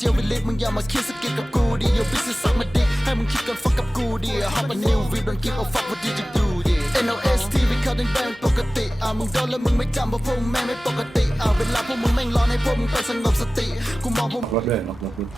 เชียลวิลิตมึงอย่ามาคิดสกิดกับกูดิ Your business สักมาดิให้มึงคิดกันฟักกับกูดิ Hop a new we don't give a fuck what did you do ดิ NOS TV เขาดังแบงปกติ อะมึงโดนแล้วมึงไม่จำเพราะพวกมึงแม่งไม่ปกติ อะเวลาพวกมึงแม่งร้อนให้พวกมึงไปสงบสติ กูมองพวก รถด้วยรถรถด้วย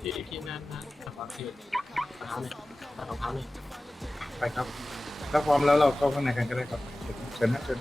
ที่ที่นั่นนะนะครับที่รองเท้าเลยรองเท้าเลยไปครับ ถ้าพร้อมแล้วเราเข้าข้างในกันก็ได้ครับเชิญนะเชิญ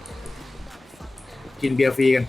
กินเบียร์ฟรีกัน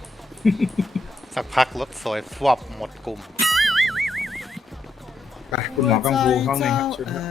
สักพักรถสวยสวบหมดกลุ่ม ไปคุณหมอกังฟูห้องหนึ่งครับเชิญครับ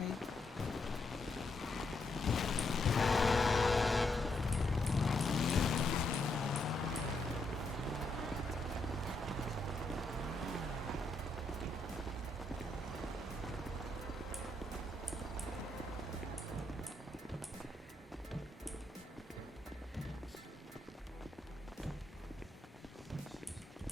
ทุ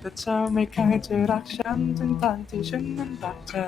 แต่เธอไม่เคยจะรักฉันทั้งทางที่ฉันนั้นรักเธอ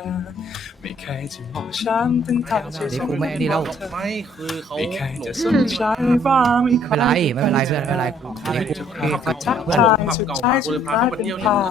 ไม่เคยจะมองฉันทั้งทางที่ฉันนั้นรักเธอไม่คือเขาไม่เคยจะสนใจว่ามีใครไม่เป็นไรไม่เป็นไรเพื่อนไม่เป็นไรไม่เคยจะทักทายสุดท้ายฉันกลายเป็นภาพ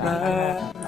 เธ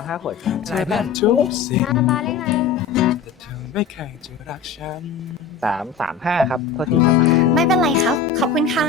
อห้าขวดเธอเป็นทุกสิ่งมาเลขอะไรแต่เธอไม่เคยจะรักฉันสามสามห้าครับโทษทีครับไม่เป็นไรครับ ขอบคุณค่ะ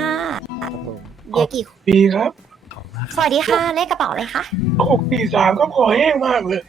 ครับผมเบียร์กี่ปีครับขอบคุณมาก สวัสดีค่ะ เลขกระเป๋าเลยค่ะหกสี่สามก็ขอแห้งมากเลย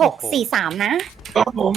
หกสี่สามนะ ครับผม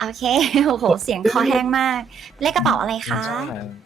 โอเค โอ้โห เสียงคอแห้งมาก เลขกระเป๋าอะไรคะ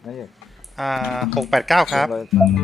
ไม่ใช่อ่าหกแปดเก้าครับ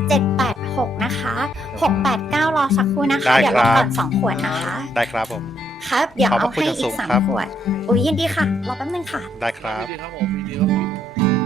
เจ็ดแปดหกนะคะหกแปดเก้ารอสักครู่นะคะ ได้เดี๋ยวครัรบอก่อนสองขวดนะคะ ได้ครับผม ครับ เดี๋ยวขอบพเอาระคุณให้อย่างสูอีกงสามครับ ขวด อุ้ยยินดีค่ะ รอแป๊บนึงค่ะ ได้ครับ ดีครับผมดีครับ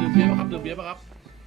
ดื่มเบียร์ไหมครับดื่มเบียร์ไหมครับ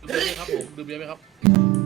ดื่มเบียร์ไหมครับผมดื่มเบียร์ไหมครับขอตรงไห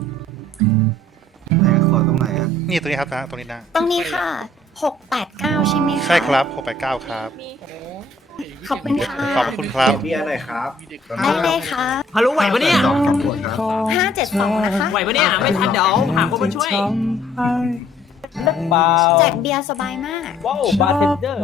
นอะนี่ตรงนี้ครับนะตรงนี้นะ ตรงนี้ค่ะหกแปดเก้าใช่ไหมคะใช่ครับหกแปดเก้าครับ ขอบคุณค่ะขอบคุณครับ เบียร์หน่อยครับมีเด็กได้เลยค่ะฮัลโหลไหวปะเนี่ยสองสามขวดครับห้าเจ็ดสองนะคะ ไหวปะเนี่ย ไม่ทันเดี๋ยวหาคนมาช่วย เปล่าแจกเบียร์สบายมาก ว้าวบาร์เทนเดอร์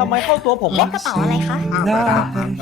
ทำไมเข้าตัวผมเลขวะกระเป๋าอะไรคะ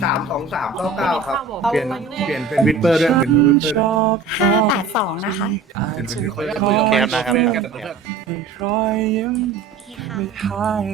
สามสองสามเก้าเก้าครับเอาเปลี่ยนไปเนี่ยเปลี่ยนเป็นวิปเปอร์ด้วยเป็นวิปเปอร์ด้วยห้าแปดสองนะคะเป็นเป็นวิปเปอร์โอเคครับนะครับให้รอยยิ้มโอเคค่ะไม่หาย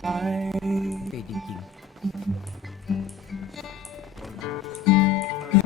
ไปจริงจริง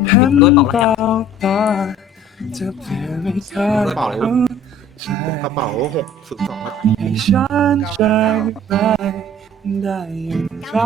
เห็นดาวตาจะเปลี่ยนไม่เคย กระเป๋าหกระเป๋าหกสุดสองครับให้ฉันใจไปได้อย่างไร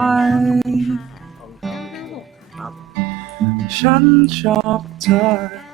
ฉันชอบเธอ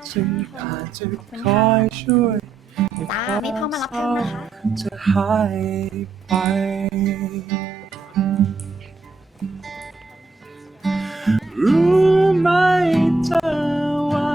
จึงอาจจะคอยช่วยให้ตาไม่เข้ามารับเพิ่มนะคะจะหายไป รู้ไหมเธอว่า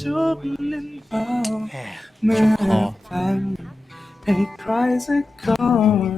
ทุกนั้นเบาเมื่อ สักคน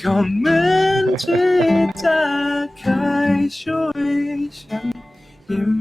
ก็เหมือนที่เธอเคยช่วยฉันยิ้ม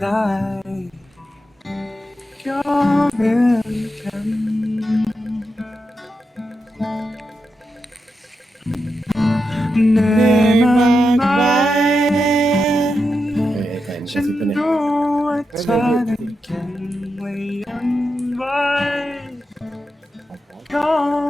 ได้ก็เหมือนกันเหนื่อยมากไหมฉันรู้ว่าเธอนั้นเก่งและยังไหว ก็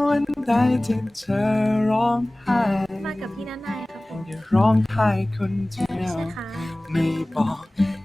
วันใดที่เธอร้องไห้มากับพี่นันนายครับผมอย่าร้องไห้คนเดียว ใช่ค่ะไม่บอก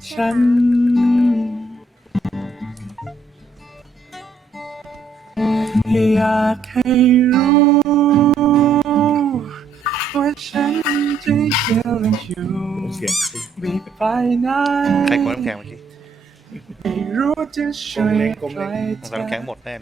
ฉัน อยากให้รู้ ว่าฉันจะยังอยู่เสียงไม่ไปไหนใครกดน้ำแข็งเมื่อกี้ไม่รู้จะช่วยใครสงสัยน้ำแข็งหมดแน่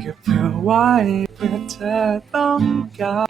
เก็เพื่อไว้เพื่อเธอต้องกา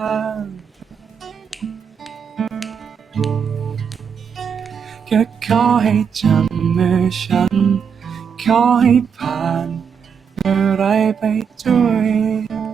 รแค่ขอให้จำมือฉัน ขอให้ผ่านอะไรไปด้วย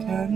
กัน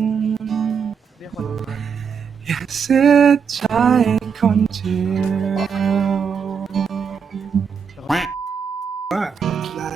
อย่าเสียใจคนเดียวว่าได้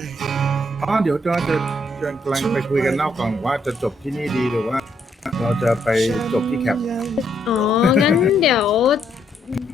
อ๋อเดี๋ยวจะจะจะ กำลังไปคุยกันนอกกล่องว่าจะจบที่นี่ดีหรือว่า เราจะไปจบที่แคปอ๋อ งั้นเดี๋ยว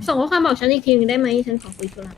ส่งข้อความบอกฉันอีกทีนึงได้ไหมฉันขอคุยธุระ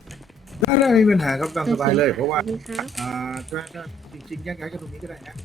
ได้ได้ไม่มีปัญหาครับตามสบายเลย เพราะขว่าอบคุณครับอ่าถ้าถ้าจริงๆแยกย้ายกันตรงนี้ก็ได้นะ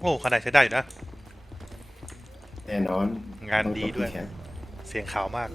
โอ้ขนาดใช้ได้อยู่นะ แน่นอนงานดีด้วยต้องจบที่แคปเสียงขาวมาก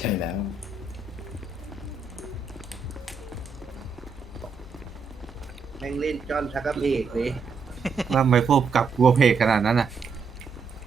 ใช่แล้ว แม่งเล่นจอนชักกระเพกเลยทำไมพวกกับกลัวเพกขนาดนั้นอะ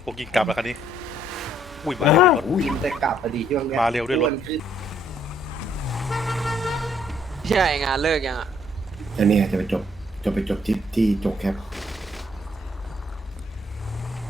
พวกยิงกลับแล้วคันนี้ อุ้ยมากินแต่กลับพอดีช่วงเนี้ยมาเร็วด้วยรถ อ้นขึ้นใช่งานเลิกยังอะแล้วเนี่ยจะไปจบจะไปจบที่ที่จบแคป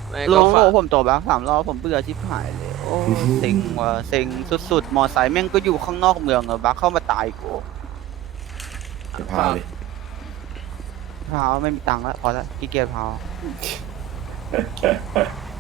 ไม่ลก็งฝากโอ้ผมจบแล้วสามรอบผมเบื่อชิบหายเลย โอ้เซ็งว่ะเซ็งสุดๆ มอไซค์แม่งก็อยู่ข้างนอกเมืองอะบักเข้ามาตายกูจะพาเลย พาวไม่มีตังค์แล้วพอแล้วขี้เกียจพาว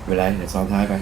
เวลาเดี๋ยวซ้อนท้ายไป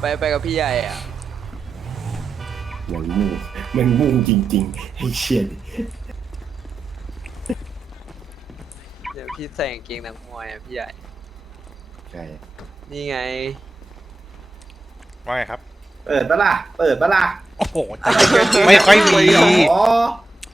ไปไปกับพี่ใหญ่อะเหมือนมู่เหมันมู่จริงๆให้เชียดเดี๋ยวพี่ใส่กางเกงนักมวยอะพี่ใหญ่ ใช่นี่ไง ว่าไงครับ เปิดปะล่ะ เปิดปะล่ะโอ้โหใจเย็นๆไม่ค่อยมี อ๋อ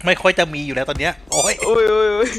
ไม่ค่อยจะมีอยู่แล้วตอนเนี้ย โอ้ย อุ้ยอุ้ยอุ้ย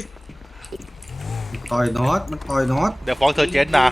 ต่อยน็อตมันต่อยน็อตเดี๋ยวฟ้องเธอเจนนะ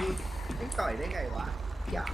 ไม่ต่อยได้ไงวะอย่า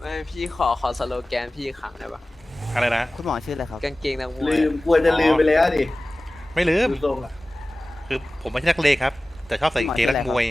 ไม่พี่ขอขอสโลแกนพี่อีกครั้งได้ปะอะไรนะ คุณหมอชื่ออะไรครับ กางเกงนักมวยลืมกลัวจะลืมไปแล้วดิไม่ลืมดูทรงอะคือผมไม่ใช่นักเลงครับ แต่ชอบใส่กางเกงนักมวย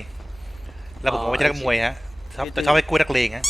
แล้วผมก็ไม่ใช่นักมวยฮะชอบแต่ชอบให้กู้นักเลงฮะ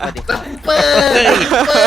สวัสดีครับเปิดเฮ้ยเปิ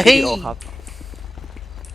ดเฮ้ยดีโอครับ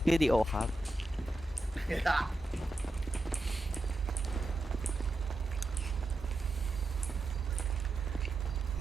ชื่อดีโอครับ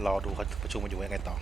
รอดูเขาประชุมกันอยู่ว่ายังไงต่อ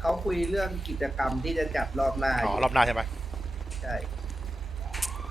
เขาคุยเรื่องกิจกรรมที่จะจัดรอบหน้าอ๋อรอบหน้าใช่ไหมใช่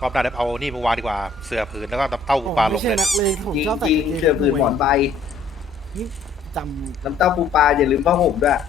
รอบหน้าเดี๋ยวเอานี่มาวางดีกว่าเสือผืนแล้วก็เต้าปลาลงเลยยิงยิงเชือผืนหมอนใบจำน้ำเต้าปูปลาอย่าลืมผ้าห่มด้วย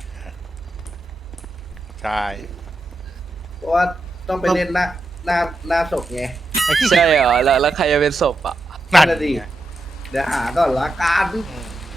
ใช่เพราะว่าต้องไปเล่นหน้าหน้าหน้าศพไงใช่เหรอแล้วแล้วใครจะเป็นศพอะนั่นนั่นน่ะดิไงเดี๋ยวหาก่อนละกัน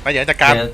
แล้วอย่างจากการเดี๋ยว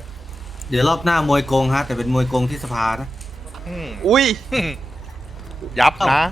เดี๋ยวรอบหน้ามวยโกงฮะ แต่เป็นมวยโกงที่สภานะอืมอุ้ย ยับนะ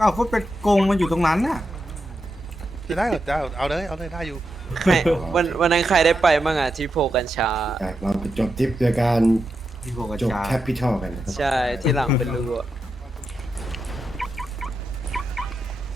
อ้าวเขาเป็นโกงมันอยู่ตรงนั้นน่ะจะได้เหรอจะเอาเอาเลย เอาเลยได้อยู่ ใครวันวันนั้นใครได้ไปบ้างอะที่โพกัญชา จากเราไปจบทริปโดยการที่พวกอาจบจารแคย์ปพิทอลกันนะครับใช่ที่หลังเป็นรูอะ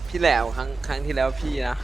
พี่แหลมครั้งครั้งที่แล้วพี่นะ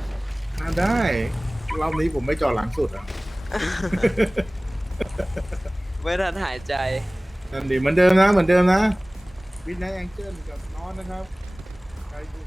อ่าได้รอบนี้ผมไม่จอดหลังสุดอะ ไม่ทันหายใจ นั่นดีเหมือนเดิมนะเหมือนเดิมนะวินไนแองเจิลกับน้อนนะครับใครดู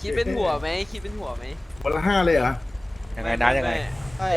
คิดเป็นหัวไหมคิดเป็นหัวไหมคนละห้าเลยเหรอยังไงนะยังไงใช่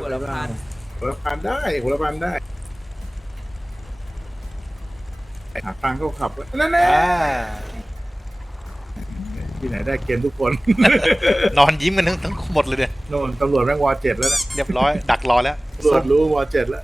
หัวละพัน หัวละพันได้หัวละพันได้หาตังค์เขาขับไว้นั่นแน่ อ่า ที่ไหนได้เกณฑ์ทุกคน นอนยิ้มกันทั้งทั้งหมดเลยเนี่ยโน่นตำรวจแม่งวอเจ็ดแล้วนะเรียบร้อย ดักรอแล้วตำรวจรู้วอเจ็ดแล้ว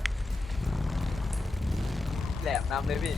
แหลมนำเลยพี่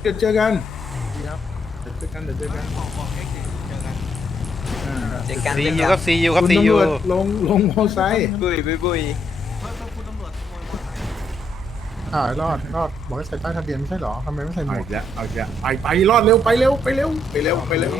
เดี๋ยวเจอกันเดี๋ยวเจอกันเดี๋ยวเจอกันอ่าเจอกันซีเจอยูกัครับซียูครับคุณซีตำยูรวจลงลงมอไซค์บุยบุยบุย อ่ารอดรอดบอกให้ใส่ใต้ทะเบียนไม่ใช่เหรอทำไมไม่ใส่หมเอาวอีกกแล้วเอาอีกแล้วไปไปรอดเร็วไปเร็วไปเร็วไปเร็วไปเร็ว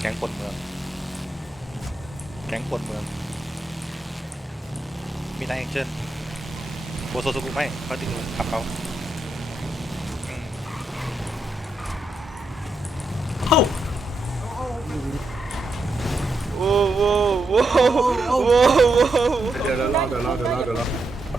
แก๊งปนเมือง แก๊งปนเมือง มีนายแองเจิล โบโซซุกุไม่เขาถึงขับเขาอืมโว้โว้โว้โว้โว้เดี๋ยวเรารอเดี๋ยวรอเดี๋ยวรอเดี๋ยวรอ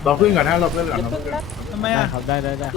รอเพื่อนก่อนนะรอเพื่อนก่อนรอเพื่อนก่อนทำไมอะ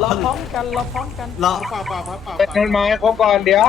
รอพร้อมกันรอพร้อมกันรอเปล่าเปล่าเปล่าเปล่าเงินมาให้ครบก่อนเดี๋ยว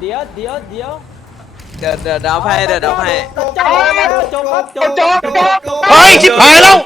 เดี๋ยวเดี๋ยวเดี๋ยว เดี๋ยวเดี๋ยวดับให้เดี๋ยวดับให้จบจบครับจบจบจบเฮ้ยชิบหายแล้ว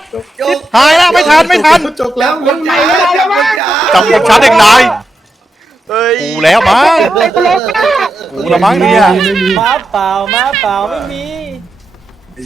ชิบหายแล้วไม่ทันไม่ทันจบแล้วมันไปแล้วจับผมช้าเด็กนายกูแล้วมั้งกูละมั้งเนี่ยมาเปล่ามาเปล่าไม่มี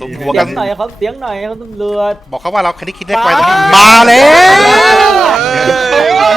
สมหัวกันหน่อยครับเสียงหน่อยครับตำรวจบอกเขาว่าเราคันนี้คิดได้ไกลตรงมาแล้ว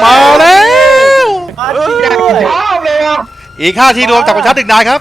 มาแล้วมาด้วยอีกห้าทีรวมจากประชัดหนึ่งนายครับ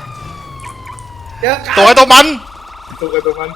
ตัวไอ้ตัวมัน ตัวกันตัวมัน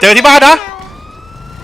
เจอที่บ้านนะ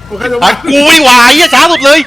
ตัวกันตัวอะมันกูไม่ไหวอะช้าสุดเลย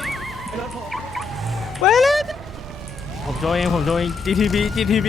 ผมโจเองผมโจเอง GTB GTB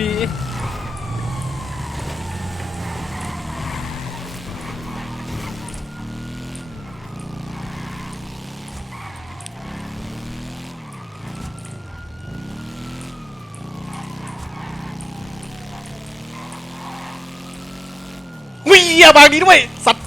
วิ่งอะบางนี้ด้วย สัตว์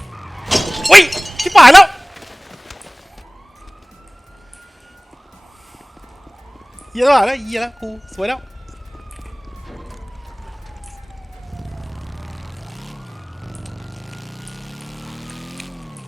วิ่งชิบหายแล้วเหี้ยแล้วอะแล้วเหี้ยแล้วกูสวยแล้ว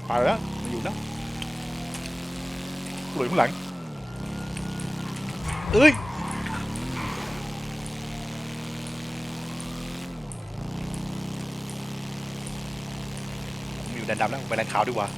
ไปแล้วมาอยู่แล้วหลุยข้างหลัง เอ้ย อยู่แดนดำแล้วไปแดนขาวดีกว่า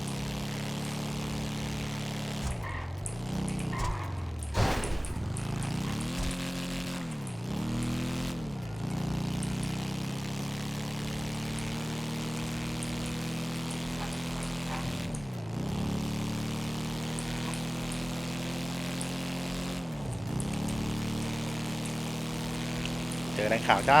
เจอแดนขาวจ้า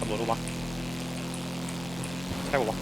ตำรวจรู้ปะ ใช่ปะวะ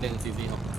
หนึ่งสี่สี่หก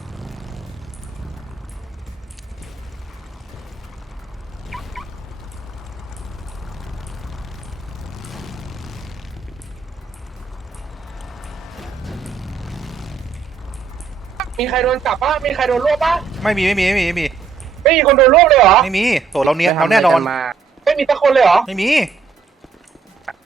มีใครโดนจับป่ะมีใครโดนรวบป่ะไม่มีไม่มีไม่มีไม่มีไม่มีคนโดนรวบเลยเหรอ ไม่มีตัวเราเนี้ยเราแน่นอนไม่มีสักคนเลยเหรอ ไม่มี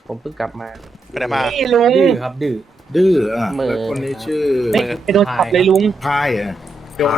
ผมเพิ่งกลับมาไปไหนมา นี่ลุงดื้อครับดื้อ ดื้ออะแล้วคนนี้ชื่อไม่ไปโดนจับเลยลุง พายอะโดน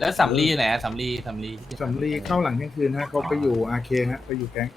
แล้วสำลีไหนอะสำลีสำลีสำลีเข้าหลังเที่ยงคืนฮะเขาไปอยู่อาเคฮะไปอยู่แก๊ง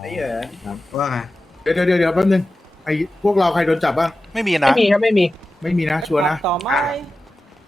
ไอ้เหรอครับว่าไง เดี๋ยวเดี๋ยวเดี๋ยวแป๊บนึงไอ้พวกเราใครโดนจับบ้างไม่มีไม่นะมีครับไม่มี ไม่มีนะชัวร์นะ ต่อไหม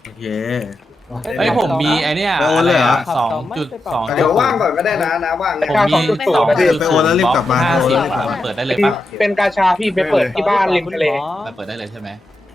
โอเคไอ้ยผมมีไอเนี้ยไปโอนเลยเหรอ สองจุดสองเดี๋ยวว่างก่อนก็ได้นะนะว่างผมมีสองจุดไปโอนแล้วรีบกลับมา ห้าสิบโอนแล้วรีบกลับมาเปิดได้เลยปะเป็นกาชาพี่ไปเปิดที่บ้านริมทะเลไปเปิดได้เลยใช่ไหม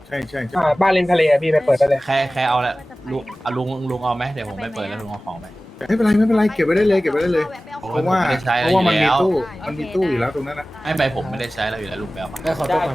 ใช่ใช่ใช่อ่าบ้านริมทะเลอะพี่ไปเปิดได้เลยแค่แค่เอาแหละลุงเอาลุงลุงเอาไหมเดี๋ยวผมไปเปิดแล้วลุงเอาของไป ไม่เป็นไรไม่เป็นไรเก็บไว้ได้เลยเก็บไว้ได้เลย เพราะว่าไม่ได้ใช้เพแล้วราะว่ามันอยู่มีแล้ว ตู้มันมีตู้อยู่แล้วตรงนั้นนะ ไม่ไปผมไม่ได้ใช้แล้วอยู่แล้วลุงแบลมาขอโทษครั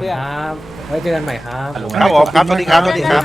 บไว้เจอกันใหม่ครับลุงครับผมครับสวัสดีครับสวัสดีครับ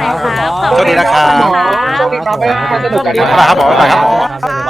สวัสดีนะครับ สวัสดีครับไปสนุกกันบ๊ายบายครับผมบ๊ายบายครับผม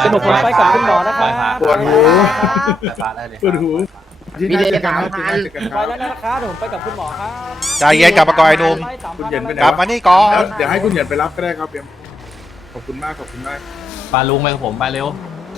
สนุกผมไปกับคุณหมอนะครับ ปวดหู ไปพาได้เลยปวดหูที่หน้าเจอกันครับที่หน้าเจอกันคไปรับ แล้วนะครับเดี๋ยวผมไปกับคุณหมอครับใจเย็นกลับมาก่อนไอ้หนุ่ม คุณเหยินไปไหน กลับมานี่ก่อนเดี๋ยวให้คุณเหยินไปรับก็ได้ครับเอ็มขอบคุณมากขอบคุณมาก พาลุงไปกับผมไปเร็ว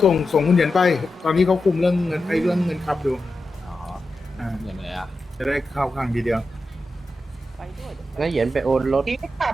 ส่งส่งคุณเหยินไป ตอนนี้เขาคุมเรื่องเงินไอ้เรื่องเงินครับดูอ๋ออ่าเงินเลยอะจะได้เข้าข้างทีเดียวไปด้วยแล้วเหยียนไปโอนรถ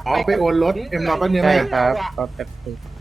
อ๋อไปโอนรถเอ็มรอแป๊บนึงไหมครับรถแบบ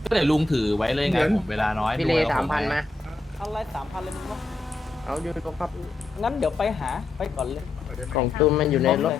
ก็เดี๋ยวลุงถือไว้เลยไงผมเวลาน้อยพี่เลลุงอสามผพันไว้มาอะไรสามพันเลยมึงวะเอาอยู่ตรงครับงั้นเดี๋ยวไปหาไปก่อนเลยกล่องตุ้มมันอยู่ในรถ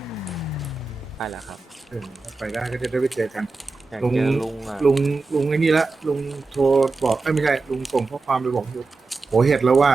ใช่แล้วครับเออไปได้ก็จะได้ไปเจอกัน อยากลุงเจอลุงอะลุงลุงไอ้นี่ละลุงโทรบอกเอ้ยไม่ใช่ลุงส่งข้อความไปบอกอยู่โหเห็ดแล้วว่า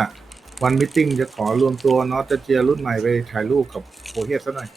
วันมิทติ้งจะขอรวมตัวนอตเจียรุ่นใหม่ไปถ่ายรูปกับโหเห็ดซะหน่อย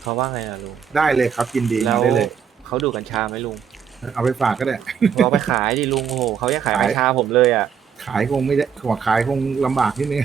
เขาว่าไงล่ะลุง ได้เลยครับยินดีแล้วได้เลย เขาดูกัญชาไหมลุง เอาไปฝากก็ได้เราไปขายดิลุงโอ้โหเขายังขายขายกัญชาผมเลยอะ ขายคงไม่ได้ขอขายคงลำบากนิดนึง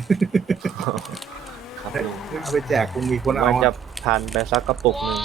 ครับลุงเอาไปแจกคงมีคนเอามันจะพันไปสักกระปุกหนึ่ง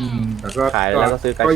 อืมแต่ก็ขายแล้วก็ซื้อกัญชาก็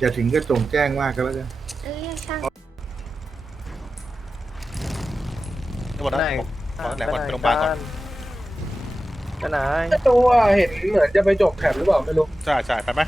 อย่าอย่าถึงก็จงแจ้งมากก็แล้วกันหมดแล้วขอแหลกก่อนไปโรงพยาบาลก่อนไปไหนตัวเห็นเหมือนจะไปจบแคปหรือเปล่าไม่รู้ใช่ใช่ไปไหม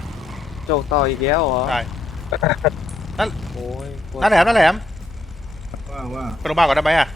โจกต่ออีกแล้วเหรอใช่โอ้ยปวดนั่นแหลมนั่นแหลมว่าว่าไปโรงพยาบาลก่อนได้ไหมอะ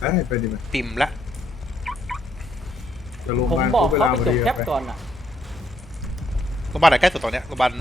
ได้ไปดิไปปิ่มละจะลงผมมาลบอกเวเขาลาไปพอจบดีแคปก่อนอะโรงพยาบาลไหนใกล้สุดตอนเนี้ยโรงพยาบาล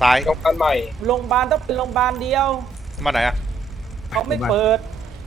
ซ้ายโรงพยาบาลใหม่โรงพยาบาลต้องเป็นโรงพยาบาลเดียวโรงพยาบาลไหนอะเขาไม่เปิด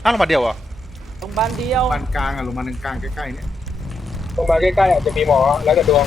อ้าวโรงพยาบาลเดียวเหรอโรงพยาบาลเดียวปานกลางอะลงมาลกลางใกล้ๆเนี่ยโรงพยาบาลใกล้ๆอาจจะมีหมอแล้วแต่ดวง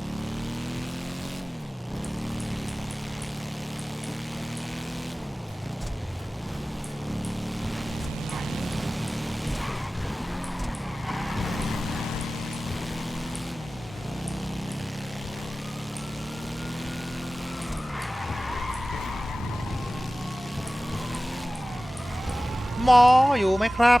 หมออยู่ไหมครับ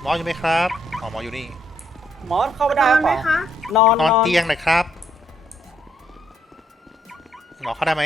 หมออยู่ไหมครับอ๋อหมออยู่นี่ หมอเข้าได้ไหมคะนอนนอนนอนเตียงหน่อยครับ หมอเข้าได้ไหม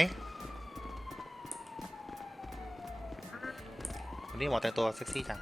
วันนี้หมอแต่งตัวเซ็กซี่จัง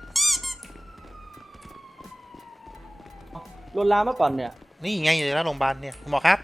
ลวนลามมาก่อนเนี่ย นี่ไงอยู่ในโรงพยาบาลเนี่ย คุณหมอครับ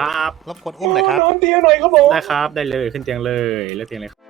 ครับรบกวนอุ้มหน่อยครับ นอนเตียงหน่อยครับผม ได้ครับ ได้เลยขึ้นเตียงเลยเลือกเตียงเลยครับ